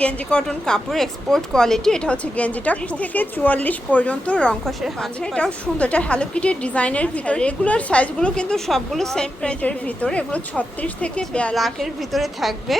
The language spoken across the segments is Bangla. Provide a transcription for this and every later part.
গেঞ্জি কটন কাপড় এক্সপোর্ট কোয়ালিটি এটা হচ্ছে গেঞ্জিটা। থেকে চুয়াল্লিশ পর্যন্ত রং খসের আছে এটাও সুন্দর এটা হ্যালো কিটের ডিজাইনের ভিতরে। রেগুলার সাইজগুলো কিন্তু সবগুলো সেম প্রাইজের ভিতরে। এগুলো ছত্রিশ থেকে লাখের ভিতরে থাকবে।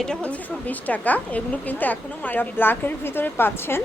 এটা হচ্ছে বিশ টাকা। এগুলো কিন্তু এখনও ব্ল্যাকের ভিতরে পাচ্ছেন।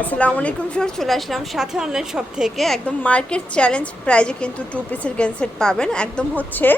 আসসালামু আলাইকুম স্যার চলে আসলাম সাথে অনলাইন শপ থেকে। একদম মার্কেট চ্যালেঞ্জ প্রাইজে কিন্তু টু পিসের গেন সেট পাবেন। একদম হচ্ছে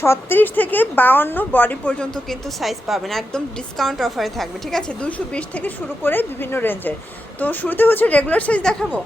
ছত্রিশ থেকে বাউন্ন বডি পর্যন্ত কিন্তু সাইজ পাবেন। একদম ডিসকাউন্ট অফারে থাকবে ঠিক আছে? দুশো বিশ থেকে শুরু করে বিভিন্ন রেঞ্জের তো শুরুতে হচ্ছে রেগুলার সাইজ দেখাবো?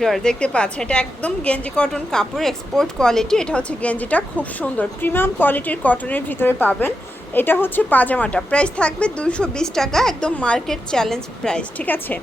Sure, দেখতে পাচ্ছেন এটা একদম গেঞ্জি কটন কাপড় এক্সপোর্ট কোয়ালিটি এটা হচ্ছে গেঞ্জিটা খুব সুন্দর প্রিমিয়াম কোয়ালিটির কটনের ভিতরে পাবেন। এটা হচ্ছে পাজামাটা। প্রাইস থাকবে দুইশো বিশ টাকা একদম মার্কেট চ্যালেঞ্জ প্রাইস ঠিক আছে?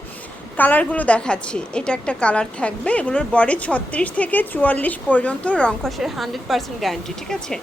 কালারগুলো দেখাচ্ছি। এটা একটা কালার থাকবে। এগুলোর বডি ছত্রিশ থেকে চুয়াল্লিশ পর্যন্ত রং খসের হান্ড্রেড পার্সেন্ট গ্যারান্টি ঠিক আছে?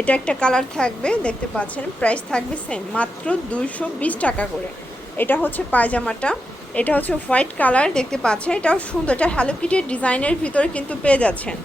এটা একটা কালার থাকবে, দেখতে পাচ্ছেন প্রাইস থাকবে সেম মাত্র দুইশো বিশ টাকা করে। এটা হচ্ছে পায়জামাটা। এটা হচ্ছে হোয়াইট কালার দেখতে পাচ্ছেন, এটাও সুন্দর। এটা হ্যালো কিটির ডিজাইনের ভিতরে কিন্তু পেয়ে যাচ্ছেন।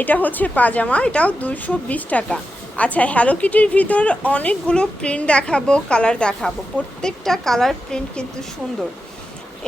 এটা হচ্ছে পাজামা এটাও দুশো বিশ টাকা। আচ্ছা হ্যালো কিটির ভিতর অনেকগুলো প্রিন্ট দেখাবো কালার দেখাবো। প্রত্যেকটা কালার প্রিন্ট কিন্তু সুন্দর।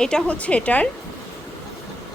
এটা হচ্ছে এটার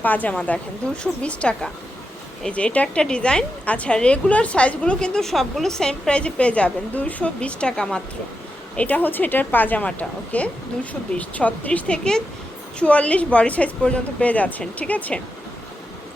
পাজামা, দেখেন দুশো বিশ টাকা। এই যে এটা একটা ডিজাইন। আচ্ছা রেগুলার সাইজগুলো কিন্তু সবগুলো সেম প্রাইজে পেয়ে যাবেন দুশো বিশ টাকা মাত্র। এটা হচ্ছে এটার পাজামাটা ওকে দুশো বিশ, ছত্রিশ থেকে চুয়াল্লিশ বডি সাইজ পর্যন্ত পেয়ে যাচ্ছেন, ঠিক আছে?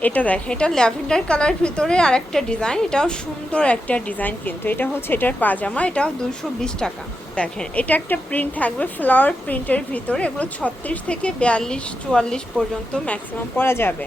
এটা দেখেন, এটা ল্যাভেন্ডার কালার ভিতরে আর একটা ডিজাইন, এটাও সুন্দর একটা ডিজাইন কিন্তু, এটা হচ্ছে এটার পাজামা, এটাও দুশো বিশ টাকা। দেখেন, এটা একটা প্রিন্ট থাকবে ফ্লাওয়ার প্রিন্টের ভিতরে, এগুলো ছত্রিশ থেকে বিয়াল্লিশ, চুয়াল্লিশ পর্যন্ত ম্যাক্সিমাম পরা যাবে।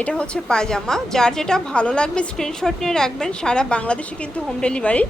এটা হচ্ছে পায়জামা যার যেটা ভালো লাগবে স্ক্রিনশট নিয়ে রাখবেন, সারা বাংলাদেশে কিন্তু হোম ডেলিভারি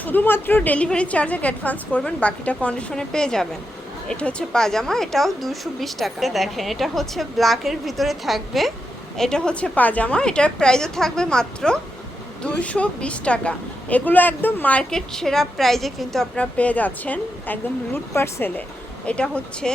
শুধুমাত্র ডেলিভারি চার্জে অ্যাডভান্স করবেন, বাকিটা কন্ডিশনে পেয়ে যাবেন। এটা হচ্ছে পাজামা, এটাও দুশো বিশ টাকা। দেখেন, এটা হচ্ছে ব্ল্যাকের ভিতরে থাকবে। এটা হচ্ছে পাজামা, এটার প্রাইসও থাকবে মাত্র দুশো বিশ টাকা। এগুলো একদম মার্কেট সেরা প্রাইজে কিন্তু আপনারা পেয়ে যাচ্ছেন, একদম লুটপাট সেলে এটা হচ্ছে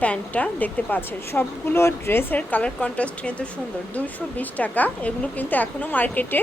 প্যান্টটা, দেখতে পাচ্ছেন। সবগুলো ড্রেসের কালার কন্ট্রাস্ট কিন্তু সুন্দর দুশো বিশ টাকা। এগুলো কিন্তু এখনও মার্কেটে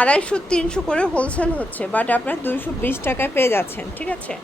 আড়াইশো তিনশো করে হোলসেল হচ্ছে বাট আপনার দুশো বিশ টাকায় পেয়ে যাচ্ছেন, ঠিক আছে?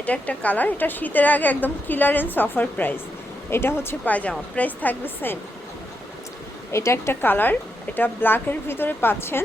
এটা একটা কালার এটা শীতের আগে একদম ক্লিয়ারেন্স অফার প্রাইস এটা হচ্ছে পায়জামা প্রাইস থাকবে সেম এটা একটা কালার এটা ব্ল্যাকের ভিতরে পাচ্ছেন।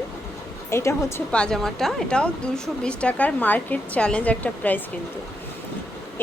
এটা হচ্ছে পাজামাটা এটাও দুশো বিশ টাকার মার্কেট চ্যালেঞ্জ একটা প্রাইস কিন্তু।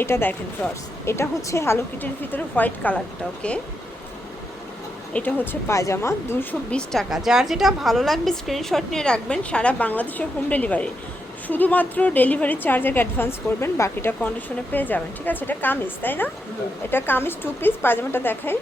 এটা দেখেন ফ্রস এটা হচ্ছে হ্যালো কিটের ভিতরে হোয়াইট কালারটা ওকে এটা হচ্ছে পায়জামা দুশো বিশ টাকা। যার যেটা ভালো লাগবে স্ক্রিনশট নিয়ে রাখবেন সারা বাংলাদেশে হোম ডেলিভারি শুধুমাত্র ডেলিভারি চার্জ এক অ্যাডভান্স করবেন বাকিটা কন্ডিশনে পেয়ে যাবেন ঠিক আছে? এটা কামিজ তাই না? এটা কামিজ টু পিস পায়জামাটা দেখাই।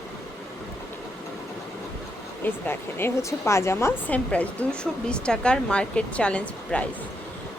যে দেখেন, এই হচ্ছে পাজামা সেম প্রাইস দুশো বিশ টাকার মার্কেট চ্যালেঞ্জ প্রাইস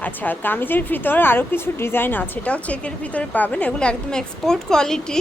আচ্ছা কামিজের ভিতরে আরও কিছু ডিজাইন আছে, এটাও চেকের ভিতরে পাবেন। এগুলো একদম এক্সপোর্ট কোয়ালিটি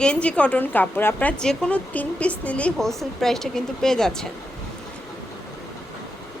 গেঞ্জি কটন কাপড়। আপনারা যে কোনো তিন পিস নিলেই হোলসেল প্রাইসটা কিন্তু পেয়ে যাচ্ছেন।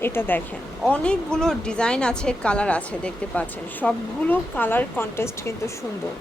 এটা দেখেন, অনেকগুলো ডিজাইন আছে কালার আছে, দেখতে পাচ্ছেন। সবগুলো কালার কন্টেস্ট কিন্তু সুন্দর।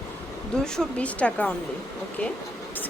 দুশো বিশ টাকা অনলি ওকে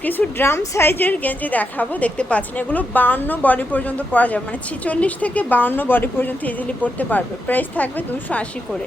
কিছু ড্রাম সাইজের গেঞ্জি দেখাবো, দেখতে পাচ্ছেন। এগুলো বাউন্ন বডি পর্যন্ত পরা যাবে মানে ছিচল্লিশ থেকে বাউন্ন বডি পর্যন্ত ইজিলি পড়তে পারবে। প্রাইস থাকবে দুশো আশি করে।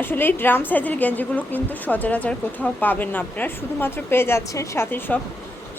আসলে এই ড্রাম সাইজের গেঞ্জিগুলো কিন্তু সচরাচর কোথাও পাবেন না আপনারা, শুধুমাত্র পেয়ে যাচ্ছেন সাথে সব,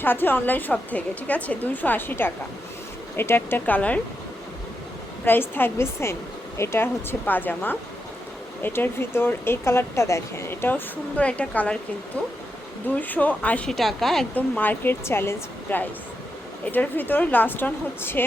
সাথে অনলাইন শপ থেকে, ঠিক আছে? দুশো আশি টাকা। এটা একটা কালার প্রাইস থাকবে সেম এটা হচ্ছে পাজামা। এটার ভিতর এই কালারটা দেখেন, এটাও সুন্দর একটা কালার কিন্তু। দুশো আশি টাকা, একদম মার্কেট চ্যালেঞ্জ প্রাইস এটার ভিতর লাস্ট ওয়ান হচ্ছে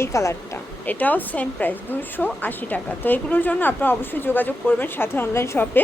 এই কালারটা এটাও সেম প্রাইস দুশো আশি টাকা। তো এগুলোর জন্য আপনারা অবশ্যই যোগাযোগ করবেন সাথে অনলাইন শপে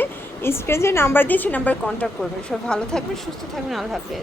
স্ক্রিনে যে নাম্বার দিয়েছি নাম্বার কন্ট্যাক্ট করবেন। সব ভালো থাকবেন, সুস্থ থাকবেন, আল্লাহ হাফেজ।